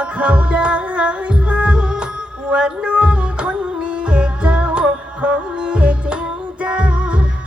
าเขาได้ฟังว่าน้องคนนี้เจ้าของมีจริงจัง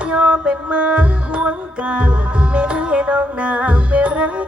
ย่อมเป็นมาห่วงกัน ไม่ได้น้องนางไปรัก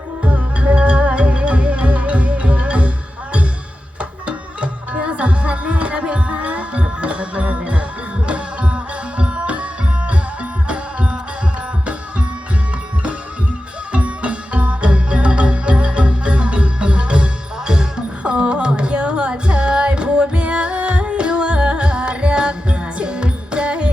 ใคร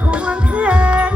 ควงแขน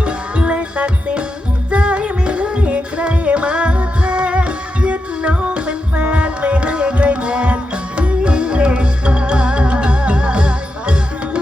เลยตัดสินใจไม่ให้ใครมาแทนยึดน้องเป็นแฟนไม่ให้ใครแทนพี่ชาย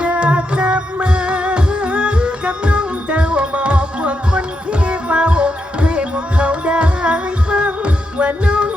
อยากจับมืกับน้องเจ้าบอกพวกคนที่เฝ้าให้พวกเขาได้ฟังว่าน้อง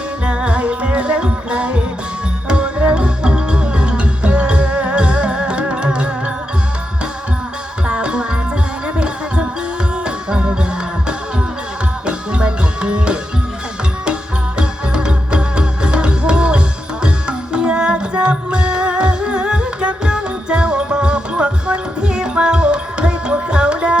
พวกคนที่เฝ้าให้พวกเขาได้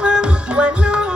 ฟังว่าน้อง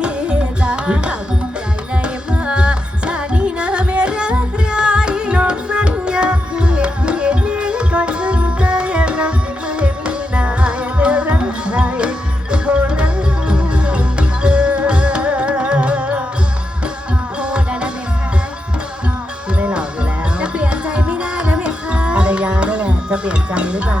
นั่นแหละจะเปลี่ยนใจหรือเปล่า